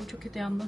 Oo çok kötü yandı.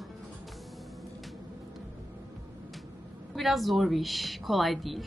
Biraz zor bir iş. Kolay değil.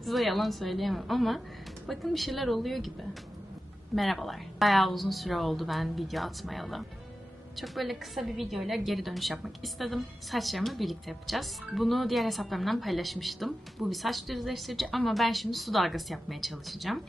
Size yalan söyleyemem ama bakın bir şeyler oluyor gibi. Merhabalar. Bayağı uzun süre oldu ben video atmayalı. Çok böyle kısa bir videoyla geri dönüş yapmak istedim. Saçlarımı birlikte yapacağız. Bunu diğer hesaplarımdan paylaşmıştım. Bu bir saç düzleştirici ama ben şimdi su dalgası yapmaya çalışacağım.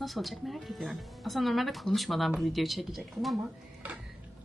Nasıl olacak merak ediyorum. Aslında normalde konuşmadan bu videoyu çekecektim ama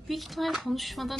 büyük ihtimal konuşmadan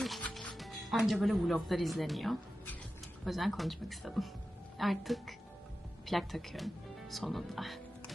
anca böyle vloglar izleniyor. O yüzden konuşmak istedim. Artık plak takıyorum sonunda.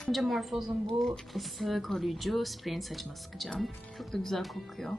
Önce Morphos'un bu ısı koruyucu spreyini saçıma sıkacağım. Çok da güzel kokuyor.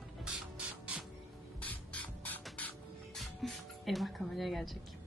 Eyvah kameraya gelecek.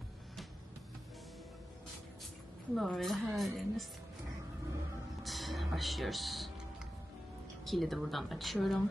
Böyle her yerine sık. Başlıyoruz. Kilidi buradan açıyorum.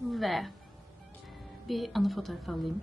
Ve bir anı fotoğrafı alayım.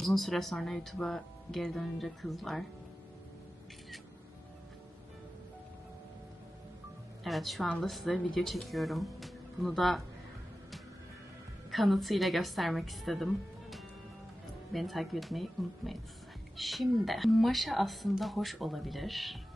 Uzun süre sonra YouTube'a geri dönünce kızlar. Evet şu anda size video çekiyorum. Bunu da kanıtıyla göstermek istedim. Beni takip etmeyi unutmayınız. Şimdi maşa aslında hoş olabilir.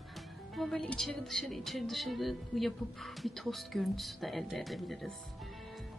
Ama böyle içeri dışarı içeri dışarı yapıp bir tost görüntüsü de elde edebiliriz.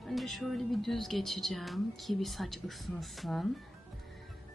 Önce şöyle bir düz geçeceğim ki bir saç ısınsın.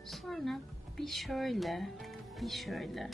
Sonra bir şöyle, bir şöyle,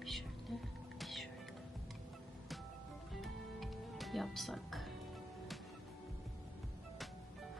bir şöyle, bir şöyle yapsak.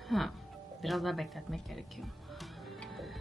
Ha, biraz daha bekletmek gerekiyor.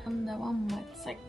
Devam mı etsek?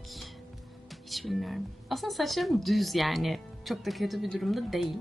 Hiç bilmiyorum. Aslında saçlarım düz yani. Çok da kötü bir durumda değil.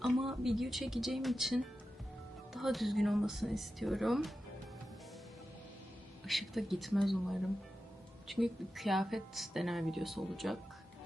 Ama video çekeceğim için daha düzgün olmasını istiyorum. Işık da gitmez umarım. Çünkü bir kıyafet deneme videosu olacak.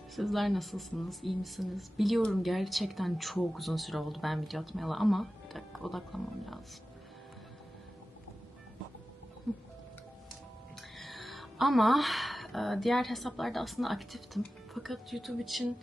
Sizler nasılsınız? İyi misiniz? Biliyorum gerçekten çok uzun süre oldu ben video atmayalı ama bir dakika odaklanmam lazım. Ama e, diğer hesaplarda aslında aktiftim. Fakat YouTube için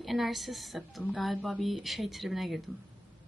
bir enerjisiz hissettim. Galiba bir şey tribine girdim.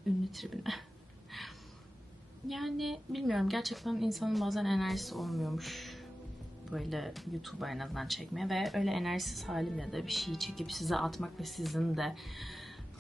Ünlü tribine. Yani bilmiyorum gerçekten insanın bazen enerjisi olmuyormuş. Böyle YouTube'a en azından çekmeye ve öyle enerjisiz halimle de bir şeyi çekip size atmak ve sizin de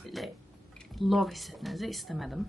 böyle low hissetmenizi istemedim.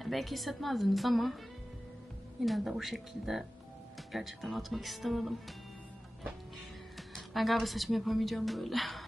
Yani belki hissetmezdiniz ama yine de o şekilde gerçekten atmak istemedim. Ben galiba saçımı yapamayacağım böyle.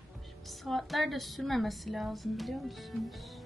Saatler de sürmemesi lazım biliyor musunuz?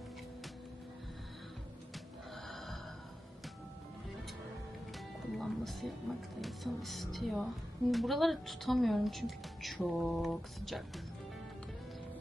Kullanması yapmak da insan istiyor. Şimdi buraları tutamıyorum çünkü çok sıcak.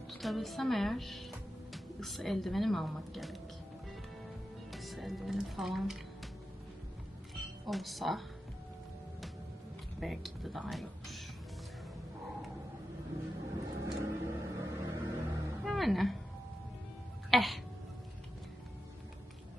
Tutabilsem eğer ısı eldiveni mi almak gerek? Isı eldiveni falan olsa belki de daha iyi Yani. Eh.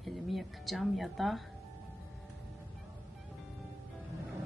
Elimi yakacağım ya da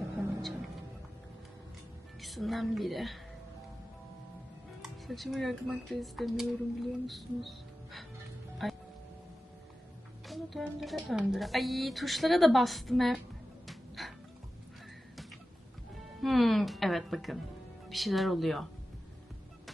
yapamayacağım. İkisinden biri. Saçımı yakmak da istemiyorum biliyor musunuz? Ay. Bunu döndüre döndüre. Ay tuşlara da bastım hep. Hmm, evet bakın. Bir şeyler oluyor.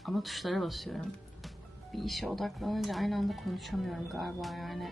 Ama tuşlara basıyorum. Bir işe odaklanınca aynı anda konuşamıyorum galiba yani.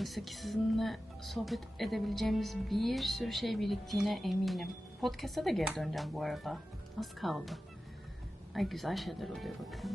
Oysa ki sizinle sohbet edebileceğimiz bir sürü şey biriktiğine eminim. Podcast'a da geri döneceğim bu arada. Az kaldı. Ay güzel şeyler oluyor bakın.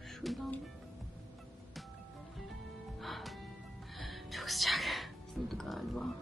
Şuradan... Çok sıcak. Buydu galiba.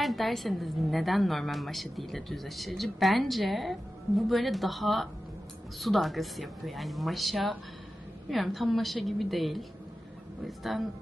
Eğer derseniz neden normal maşa değil de düzleştirici? Bence bu böyle daha su dalgası yapıyor. Yani maşa, bilmiyorum tam maşa gibi değil. O yüzden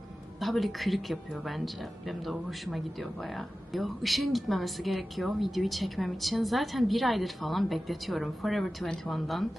daha böyle kırık yapıyor bence. Benim de o hoşuma gidiyor bayağı. Yo, ışığın gitmemesi gerekiyor videoyu çekmem için. Zaten bir aydır falan bekletiyorum. Forever 21'dan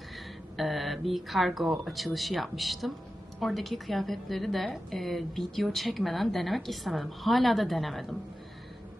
e, bir kargo açılışı yapmıştım. Oradaki kıyafetleri de e, video çekmeden denemek istemedim. Hala da denemedim.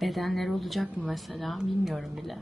Bedenleri olacak mı mesela bilmiyorum bile.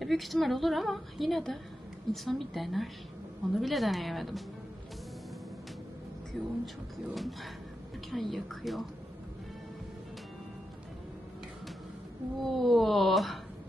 E, büyük ihtimal olur ama yine de İnsan bir dener. Onu bile deneyemedim. Çok yoğun, çok yoğun. Erken yakıyor. Oo.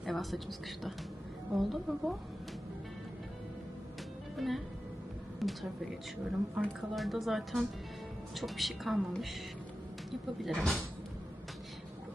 Evet saçım sıkıştı. Oldu mu bu? Bu ne? Bu tarafa geçiyorum. Arkalarda zaten çok bir şey kalmamış. Yapabilirim.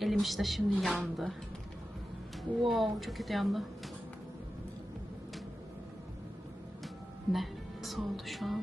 Elim işte şimdi yandı. Wow, çok kötü yandı. Ne? Nasıl oldu şu an?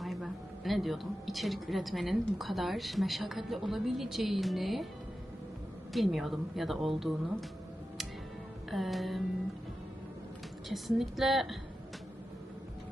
Vay be. Ne diyordum? İçerik üretmenin bu kadar meşakkatli olabileceğini bilmiyordum ya da olduğunu. Ee, kesinlikle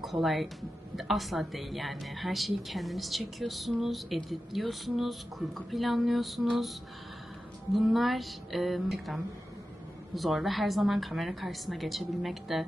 kolay asla değil yani. Her şeyi kendiniz çekiyorsunuz, editliyorsunuz, kurgu planlıyorsunuz. Bunlar e, gerçekten zor ve her zaman kamera karşısına geçebilmek de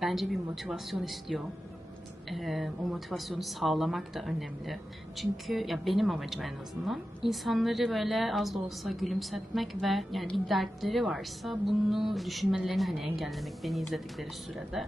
bence bir motivasyon istiyor. O motivasyonu sağlamak da önemli. Çünkü ya benim amacım en azından insanları böyle az da olsa gülümsetmek ve yani bir dertleri varsa bunu düşünmelerini hani engellemek beni izledikleri sürede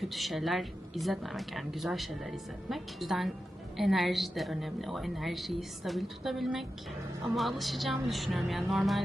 kötü şeyler izletmemek yani güzel şeyler izletmek. O yüzden enerji de önemli. O enerjiyi stabil tutabilmek. Ama alışacağımı düşünüyorum yani normal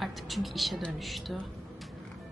artık çünkü işe dönüştü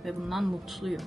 ve bundan mutluyum.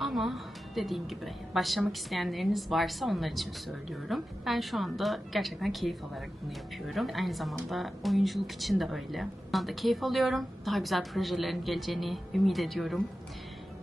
Ama dediğim gibi başlamak isteyenleriniz varsa onlar için söylüyorum. Ben şu anda gerçekten keyif alarak bunu yapıyorum. Aynı zamanda oyunculuk için de öyle. Ben de keyif alıyorum. Daha güzel projelerin geleceğini ümit ediyorum.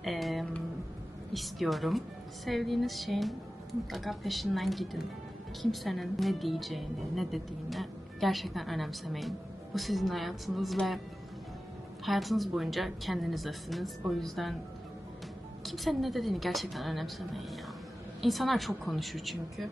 Ee, istiyorum. Sevdiğiniz şeyin mutlaka peşinden gidin. Kimsenin ne diyeceğini, ne dediğini gerçekten önemsemeyin. Bu sizin hayatınız ve hayatınız boyunca kendinizdesiniz. O yüzden kimsenin ne dediğini gerçekten önemsemeyin ya. İnsanlar çok konuşur çünkü.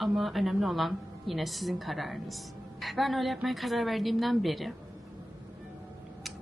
Ama önemli olan yine sizin kararınız. Ben öyle yapmaya karar verdiğimden beri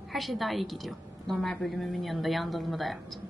her şey daha iyi gidiyor. Normal bölümümün yanında yan dalımı da yaptım.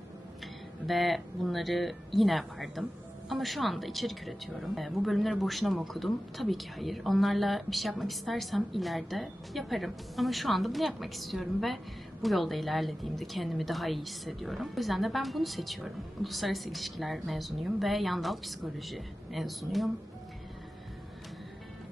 Ve bunları yine yapardım. Ama şu anda içerik üretiyorum. E, Bu bölümleri boşuna mı okudum? Tabii ki hayır. Onlarla bir şey yapmak istersem ileride yaparım. Ama şu anda bunu yapmak istiyorum ve bu yolda ilerlediğimde kendimi daha iyi hissediyorum. O yüzden de ben bunu seçiyorum. Uluslararası ilişkiler mezunuyum ve yandal psikoloji mezunuyum.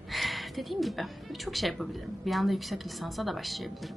Dediğim gibi birçok şey yapabilirim. Bir anda yüksek lisansa da başlayabilirim.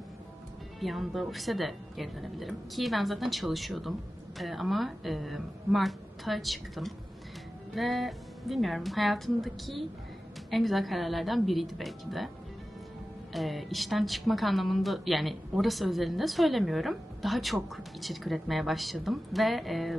Bir anda ofise de geri dönebilirim. Ki ben zaten çalışıyordum. Ee, ama e, Mart'ta çıktım. Ve bilmiyorum hayatımdaki en güzel kararlardan biriydi belki de. Ee, işten çıkmak anlamında yani orası özelinde söylemiyorum. Daha çok içerik üretmeye başladım ve e,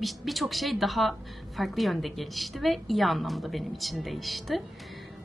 bir- birçok şey daha farklı yönde gelişti ve iyi anlamda benim için değişti.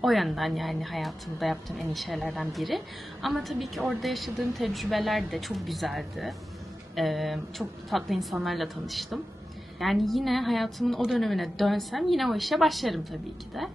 O yönden yani hayatımda yaptığım en iyi şeylerden biri. Ama tabii ki orada yaşadığım tecrübeler de çok güzeldi. Ee, çok tatlı insanlarla tanıştım. Yani yine hayatımın o dönemine dönsem yine o işe başlarım tabii ki de.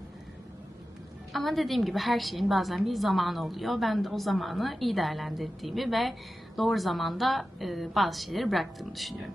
Ama dediğim gibi her şeyin bazen bir zamanı oluyor. Ben de o zamanı iyi değerlendirdiğimi ve doğru zamanda e, bazı şeyleri bıraktığımı düşünüyorum.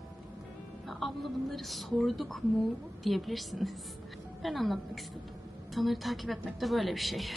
Ya abla bunları sorduk mu diyebilirsiniz. Ben anlatmak istedim. İnsanları takip etmek de böyle bir şey.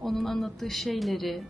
Onun anlattığı şeyleri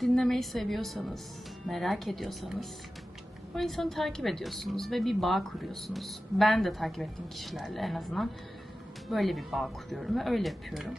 dinlemeyi seviyorsanız, merak ediyorsanız o insanı takip ediyorsunuz ve bir bağ kuruyorsunuz. Ben de takip ettiğim kişilerle en azından böyle bir bağ kuruyorum ve öyle yapıyorum.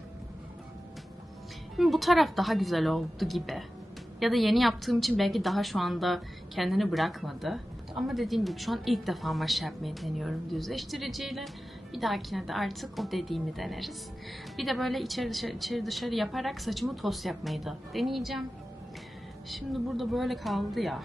Şimdi bu taraf daha güzel oldu gibi. Ya da yeni yaptığım için belki daha şu anda kendini bırakmadı. Ama dediğim gibi şu an ilk defa maşa yapmayı deniyorum düzleştiriciyle. Bir dahakine de artık o dediğimi deneriz. Bir de böyle içeri dışarı içeri dışarı yaparak saçımı tost yapmayı da deneyeceğim. Şimdi burada böyle kaldı ya.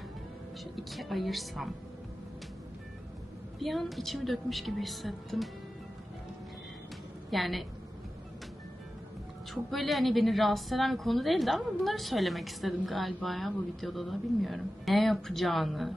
Şu iki ayırsam. Bir an içimi dökmüş gibi hissettim. Yani çok böyle hani beni rahatsız eden bir konu değildi ama bunları söylemek istedim galiba ya bu videoda da bilmiyorum. Ne yapacağını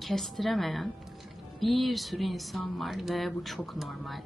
kestiremeyen bir sürü insan var ve bu çok normal.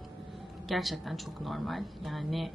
Gerçekten çok normal. Yani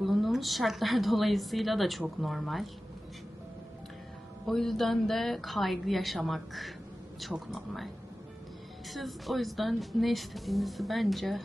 bulunduğumuz şartlar dolayısıyla da çok normal. O yüzden de kaygı yaşamak çok normal. Siz o yüzden ne istediğinizi bence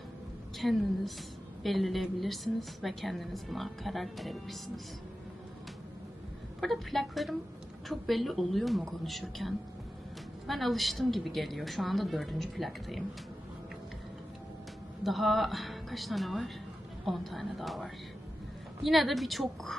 kendiniz belirleyebilirsiniz ve kendiniz buna karar verebilirsiniz. Burada plaklarım çok belli oluyor mu konuşurken? Ben alıştım gibi geliyor. Şu anda dördüncü plaktayım. Daha kaç tane var? 10 tane daha var. Yine de birçok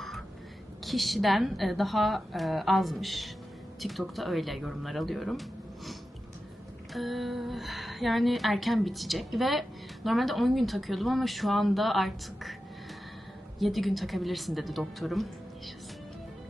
kişiden e, daha e, azmış. TikTok'ta öyle yorumlar alıyorum. Ee, yani erken bitecek ve normalde 10 gün takıyordum ama şu anda artık 7 gün takabilirsin dedi doktorum.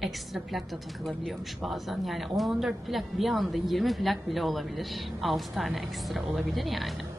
Ekstra plak da takılabiliyormuş bazen. Yani 14 plak bir anda 20 plak bile olabilir. 6 tane ekstra olabilir yani.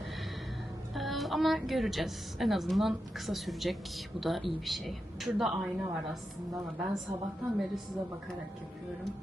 Ama göreceğiz. En azından kısa sürecek. Bu da iyi bir şey. Şurada ayna var aslında ama ben sabahtan beri size bakarak yapıyorum.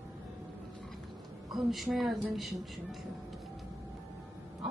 Konuşmayı özlemişim çünkü.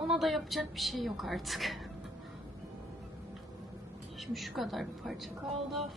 Ona da yapacak bir şey yok artık. Şimdi şu kadar bir parça kaldı.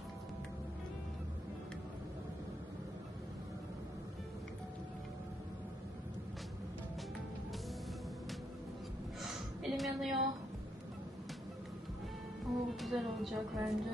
Olacak bence.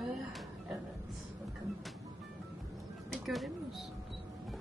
Evet, bakın. E, göremiyorsunuz.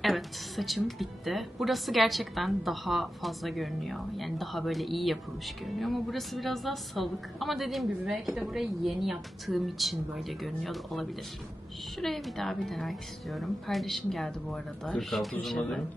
Evet, saçım bitti. Burası gerçekten daha fazla görünüyor. Yani daha böyle iyi yapılmış görünüyor ama burası biraz daha salık. Ama dediğim gibi belki de burayı yeni yaptığım için böyle görünüyor da olabilir. Şuraya bir daha bir denemek istiyorum. Kardeşim geldi bu arada. şu 46 köşede. zurna dürüm.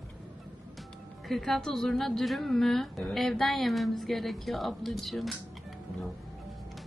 46 zurna dürüm mü? Evet. Evden yememiz gerekiyor ablacığım. Yok.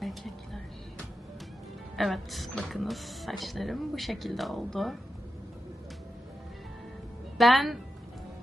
Erkekler. Evet, bakınız saçlarım bu şekilde oldu. Ben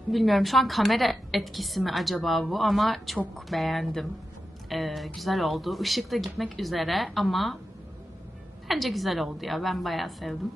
bilmiyorum şu an kamera etkisi mi acaba bu ama çok beğendim. Ee, güzel oldu. Işık da gitmek üzere ama bence güzel oldu ya. Ben bayağı sevdim.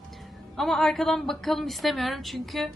Ama arkadan bakalım istemiyorum çünkü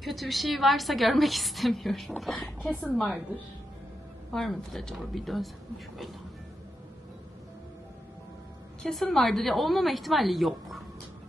kötü bir şey varsa görmek istemiyorum. Kesin vardır. Var mıdır acaba? Bir dönsem şöyle. Kesin vardır ya olmama ihtimali yok.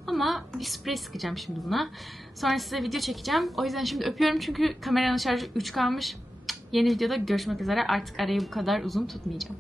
Ama bir sprey sıkacağım şimdi buna. Sonra size video çekeceğim. O yüzden şimdi öpüyorum çünkü kameranın şarjı 3 kalmış. Yeni videoda görüşmek üzere. Artık arayı bu kadar uzun tutmayacağım.